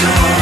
time